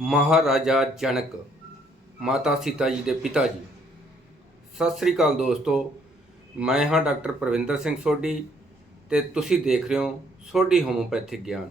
ਮਹਾਰਾਜਾ ਜਨਕ, ਮਾਤਾ ਸੀਤਾ ਜੀ ਦੇ ਪਿਤਾ ਜੀ। ਸਤਿ ਸ੍ਰੀ ਅਕਾਲ ਦੋਸਤੋ, ਮੈਂ ਹਾਂ ਡਾਕਟਰ ਪ੍ਰਵਿੰਦਰ ਸਿੰਘ ਸੋਢੀ ਤੇ ਤੁਸੀਂ ਦੇਖ ਰਹੇ ਹੋ ਸੋਢੀ ਹੋਮੋਪੈਥਿਕ ਗਿਆਨ।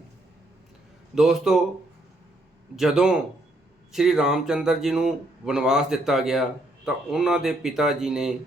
ਦੋਸਤੋ, ਜਦੋਂ ਸ਼੍ਰੀ ਰਾਮਚੰਦਰ ਜੀ ਨੂੰ ਵਨਵਾਸ ਦਿੱਤਾ ਗਿਆ, ਤਾਂ ਉਹਨਾਂ ਦੇ ਪਿਤਾ ਜੀ ਨੇ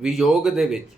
ਵਿਯੋਗ ਦੇ ਵਿੱਚ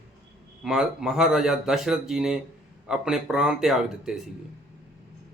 ਮਾ- ਮਹਾਰਾਜਾ ਦਸ਼ਰਥ ਜੀ ਨੇ ਆਪਣੇ ਪ੍ਰਾਣ ਤਿਆਗ ਦਿੱਤੇ ਸੀਗੇ।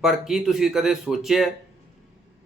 ਪਰ ਕੀ ਤੁਸੀਂ ਕਦੇ ਸੋਚਿਆ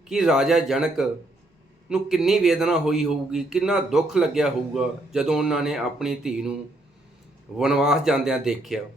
ਕਿ ਰਾਜਾ ਜਨਕ ਨੂੰ ਕਿੰਨੀ ਵੇਦਨਾ ਹੋਈ ਹੋਊਗੀ, ਕਿੰਨਾ ਦੁੱਖ ਲੱਗਿਆ ਹੋਊਗਾ ਜਦੋਂ ਉਹਨਾਂ ਨੇ ਆਪਣੀ ਧੀ ਨੂੰ ਵਨਵਾਸ ਜਾਂਦਿਆਂ ਦੇਖਿਆ।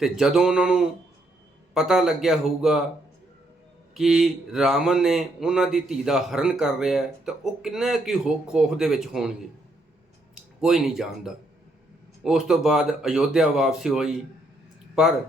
ਤੇ ਜਦੋਂ ਉਹਨਾਂ ਨੂੰ ਪਤਾ ਲੱਗਿਆ ਹੋਊਗਾ ਕਿ ਰਾਵਣ ਨੇ ਉਹਨਾਂ ਦੀ ਧੀ ਦਾ ਹਰਨ ਕਰ ਰਿਹਾ ਹੈ, ਤਾਂ ਉਹ ਕਿੰਨਾ ਕੀ ਹੋ ਖੋਫ ਦੇ ਵਿੱਚ ਹੋਣਗੇ। ਕੋਈ ਨਹੀਂ ਜਾਣਦਾ। ਉਸ ਤੋਂ ਬਾਅਦ ਅਯੋਧਿਆ ਵਾਪਸੀ ਹੋਈ, ਪਰ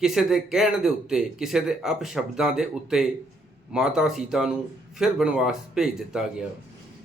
ਕਿਸੇ ਦੇ ਕਹਿਣ ਦੇ ਉੱਤੇ, ਕਿਸੇ ਦੇ ਅਪਸ਼ਬਦਾਂ ਦੇ ਉੱਤੇ ਮਾਤਾ ਸੀਤਾ ਨੂੰ ਫਿਰ ਬਨਵਾਸ ਭੇਜ ਦਿੱਤਾ ਗਿਆ।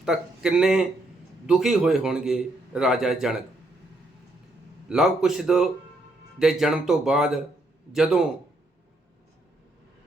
ਤਾਂ ਕਿੰਨੇ ਦੁਖੀ ਹੋਏ ਹੋਣਗੇ ਰਾਜਾ ਜਨਕ। ਲਵ ਕੁਸ਼ ਦੇ ਜਨਮ ਤੋਂ ਬਾਅਦ ਜਦੋਂ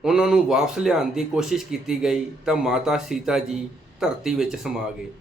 ਉਹਨਾਂ ਨੂੰ ਵਾਪਸ ਲਿਆਉਣ ਦੀ ਕੋਸ਼ਿਸ਼ ਕੀਤੀ ਗਈ, ਤਾਂ ਮਾਤਾ ਸੀਤਾ ਜੀ ਧਰਤੀ ਵਿੱਚ ਸਮਾ ਗਏ।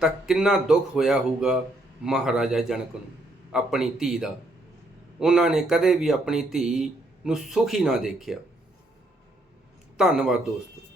ਤਾਂ ਕਿੰਨਾ ਦੁੱਖ ਹੋਇਆ ਹੋਊਗਾ ਮਹਾਰਾਜਾ ਜਨਕ ਨੂੰ, ਆਪਣੀ ਧੀ ਦਾ। ਉਹਨਾਂ ਨੇ ਕਦੇ ਵੀ ਆਪਣੀ ਧੀ ਨੂੰ ਸੁਖੀ ਨਾ ਦੇਖਿਆ। ਧੰਨਵਾਦ ਦੋਸਤੋ।